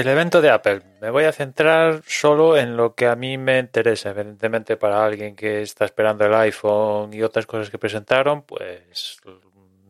Del evento de Apple, me voy a centrar solo en lo que a mí me interesa. Evidentemente, para alguien que está esperando el iPhone y otras cosas que presentaron, pues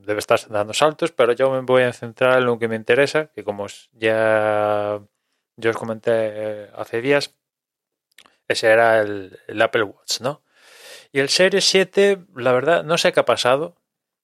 debe estar dando saltos, pero yo me voy a centrar en lo que me interesa, que como ya yo os comenté eh, hace días, ese era el, Apple Watch, ¿no? Y el Series 7, la verdad, no sé qué ha pasado.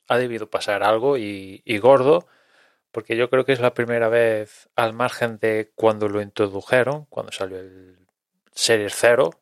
Ha debido pasar algo y, y gordo porque yo creo que es la primera vez, al margen de cuando lo introdujeron, cuando salió el Series 0,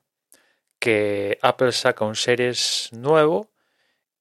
que Apple saca un Series nuevo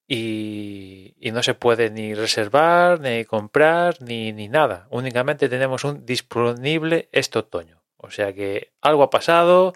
y, no se puede ni reservar, ni comprar, ni, ni nada. Únicamente tenemos un disponible este otoño. O sea que algo ha pasado,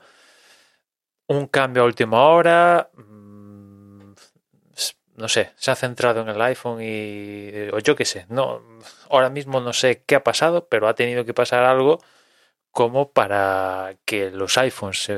un cambio a última hora, no sé, se ha centrado en el iPhone y o yo qué sé, no ahora mismo no sé qué ha pasado, pero ha tenido que pasar algo como para que los iPhones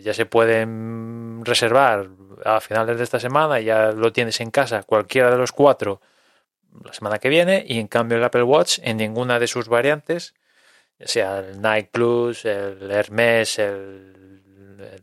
ya se pueden reservar a finales de esta semana, ya lo tienes en casa cualquiera de los cuatro la semana que viene y en cambio el Apple Watch en ninguna de sus variantes, sea el Nike Plus, el Hermes, el, el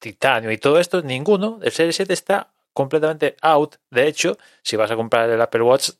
Titanio y todo esto, ninguno, el Series 7 está completamente out. De hecho, si vas a comprar el Apple Watch,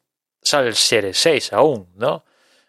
sale el Series 6 aún, ¿no?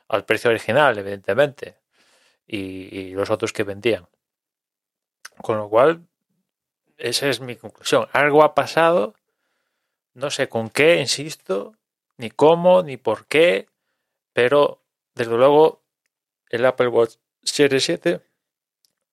Al precio original, evidentemente. Y, los otros que vendían. Con lo cual, esa es mi conclusión. Algo ha pasado, no sé con qué, insisto, ni cómo, ni por qué, pero desde luego el Apple Watch Series 7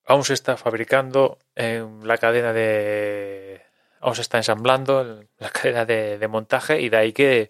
aún se está fabricando en la cadena de o se está ensamblando la cadena de, montaje y de ahí que,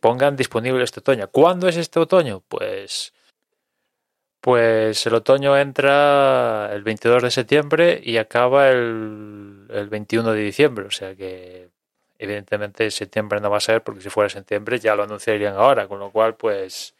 pongan disponible este otoño. ¿Cuándo es este otoño? Pues, pues el otoño entra el 22 de septiembre y acaba el, el 21 de diciembre. O sea que evidentemente septiembre no va a ser porque si fuera septiembre ya lo anunciarían ahora. Con lo cual, pues,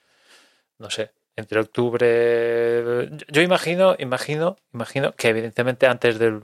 no sé, entre octubre. Yo imagino, imagino, imagino que evidentemente antes del,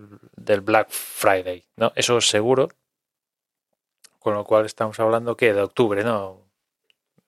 Black Friday, ¿no? Eso es seguro. Con lo cual estamos hablando que de octubre, ¿no?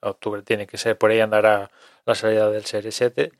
Octubre tiene que ser, por ahí andará la salida del Series 7.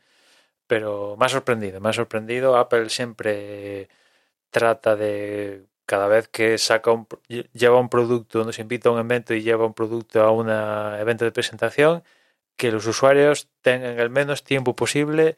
Pero me ha sorprendido, me ha sorprendido. Apple siempre trata de cada vez que saca un, lleva un producto, nos invita a un evento y lleva un producto a un evento de presentación, que los usuarios tengan el menos tiempo posible,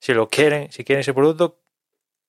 si lo quieren, si quieren ese producto,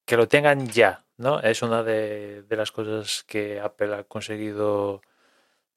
que lo tengan ya, ¿no? Es una de, las cosas que Apple ha conseguido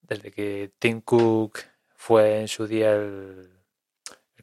desde que Tim Cook fue en su día el,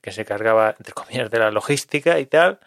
que se cargaba, entre comillas, de la logística y tal,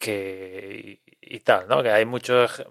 que y, tal, ¿no? Que hay muchos,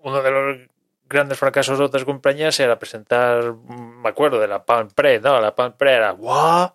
uno de los grandes fracasos de otras compañías era presentar, me acuerdo de la Palm Pre, ¿no? La Palm Pre era ¡guau!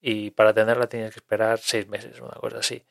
Y para tenerla tenías que esperar seis meses, una cosa así.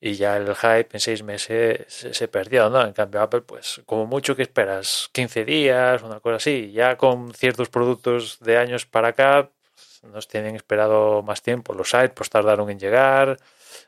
Y ya el hype en seis meses se, perdió, ¿no? En cambio, Apple, pues, como mucho que esperas 15 días, una cosa así. Ya con ciertos productos de años para acá, pues, nos tienen esperado más tiempo. Los iPods tardaron en llegar,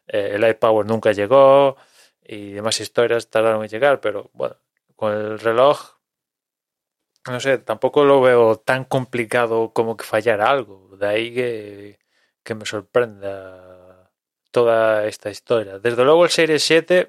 eh, el iPower nunca llegó y demás historias tardaron en llegar, pero bueno, con el reloj, no sé, tampoco lo veo tan complicado como que fallara algo. De ahí que, que me sorprenda toda esta historia. Desde luego el Series 7,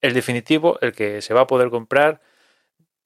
el definitivo, el que se va a poder comprar,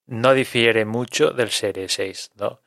no difiere mucho del Series 6, ¿no?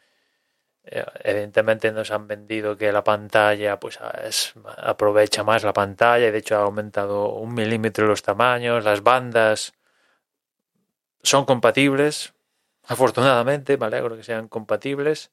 Eh, evidentemente nos han vendido que la pantalla pues es, aprovecha más la pantalla y de hecho ha aumentado un milímetro los tamaños, las bandas son compatibles, afortunadamente, me alegro que sean compatibles.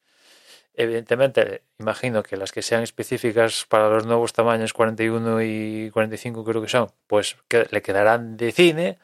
Evidentemente, imagino que las que sean específicas para los nuevos tamaños 41 y 45 creo que son, pues le quedarán de cine.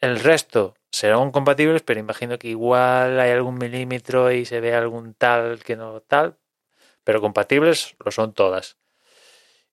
El resto serán compatibles, pero imagino que igual hay algún milímetro y se ve algún tal que no tal, pero compatibles lo son todas.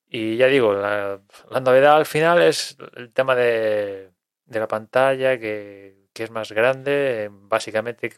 Y ya digo, la, novedad al final es el tema de, de la pantalla que que es más grande, básicamente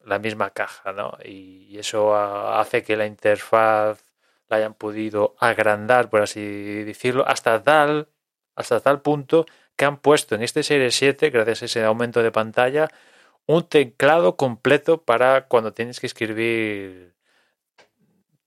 la misma caja, ¿no? Y eso hace que la interfaz la hayan podido agrandar, por así decirlo, hasta tal, hasta tal punto que han puesto en este Serie 7, gracias a ese aumento de pantalla, un teclado completo para cuando tienes que escribir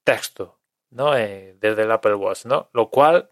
texto, ¿no? Eh, desde el Apple Watch, ¿no? Lo cual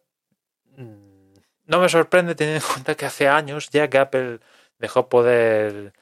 mm, no me sorprende teniendo en cuenta que hace años ya que Apple dejó poder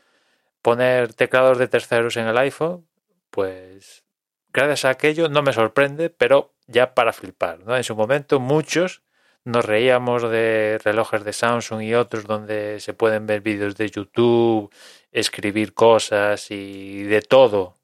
poner teclados de terceros en el iPhone, pues gracias a aquello no me sorprende, pero ya para flipar, ¿no? En su momento muchos nos reíamos de relojes de Samsung y otros donde se pueden ver vídeos de YouTube, escribir cosas y de todo,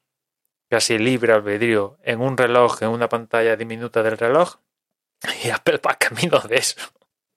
casi libre albedrío, en un reloj, en una pantalla diminuta del reloj, y Apple va camino de eso.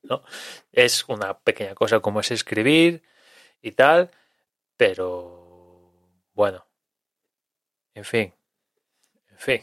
¿no? Es una pequeña cosa como es escribir y tal, pero bueno, en fin, en fin.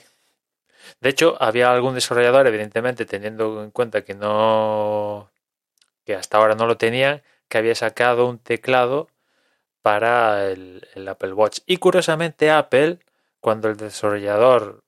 De hecho, había algún desarrollador, evidentemente, teniendo en cuenta que no, que hasta ahora no lo tenían, que había sacado un teclado para el, Apple Watch. Y curiosamente, Apple, cuando el desarrollador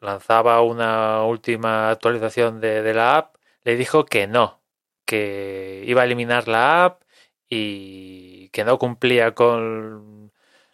lanzaba una última actualización de, la app, le dijo que no, que iba a eliminar la app y que no cumplía con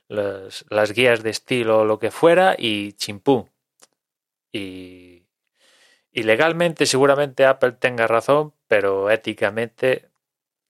las, guías de estilo o lo que fuera y chimpú. Y, legalmente seguramente Apple tenga razón, pero éticamente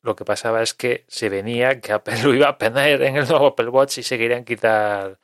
lo que pasaba es que se venía que Apple lo iba a poner en el nuevo Apple Watch y se querían quitar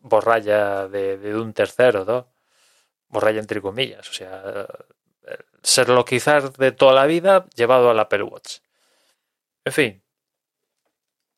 borralla de, un tercero, ¿no? Borralla entre comillas, o sea, serlo quizás de toda la vida llevado al Apple Watch. En fin,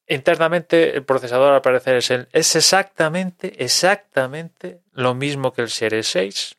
internamente el procesador al parecer es, es exactamente, exactamente lo mismo que el Series 6.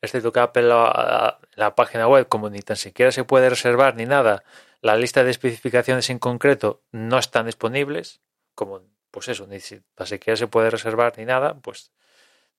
Excepto que Apple la, la página web, como ni tan siquiera se puede reservar ni nada, la lista de especificaciones en concreto no están disponibles, como pues eso, ni siquiera se puede reservar ni nada, pues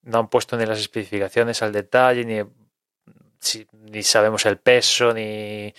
no han puesto ni las especificaciones al detalle, ni, ni sabemos el peso, ni,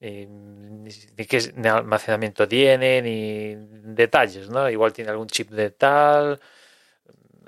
ni, qué almacenamiento tiene, ni detalles, ¿no? Igual tiene algún chip de tal,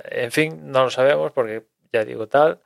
en fin, no lo sabemos porque ya digo tal.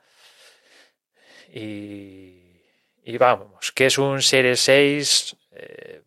Y, vamos, que es un Series 6 eh,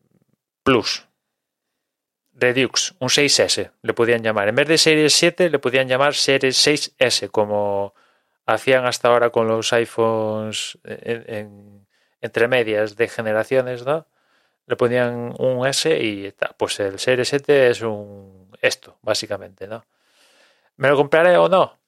Plus. Redux, un 6S le podían llamar. En vez de Series 7 le podían llamar Series 6S, como hacían hasta ahora con los iPhones en, entre medias de generaciones, ¿no? Le ponían un S y está. Pues el Series 7 es un esto, básicamente, ¿no? ¿Me lo compraré o no?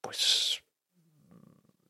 Pues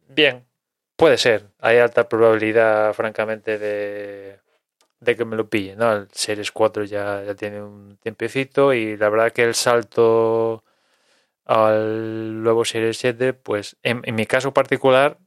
bien, puede ser. Hay alta probabilidad, francamente, de, de que me lo pille, ¿no? El Series 4 ya, ya tiene un tiempecito y la verdad que el salto al nuevo Series 7, pues en, en mi caso particular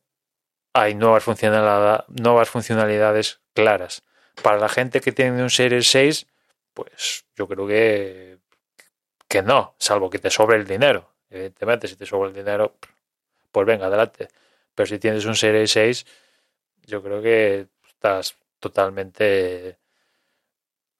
hay nuevas funcionalidades, claras. Para la gente que tiene un Series 6, pues yo creo que, que no, salvo que te sobre el dinero. Evidentemente, si te sobra el dinero, pues venga, adelante. Pero si tienes un Series 6, yo creo que estás totalmente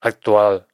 actual.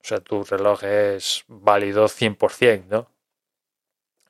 O sea, tu reloj es válido 100%, ¿no?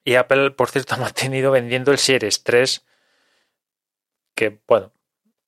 Y Apple, por cierto, ha mantenido vendiendo el Series 3 bueno,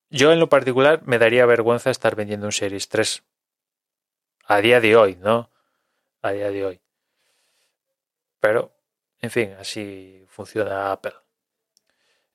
yo en lo particular me daría vergüenza estar vendiendo un Series 3 a día de hoy, ¿no? A día de hoy. Pero, en fin, así funciona Apple.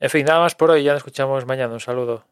En fin, nada más por hoy, ya nos escuchamos mañana. Un saludo.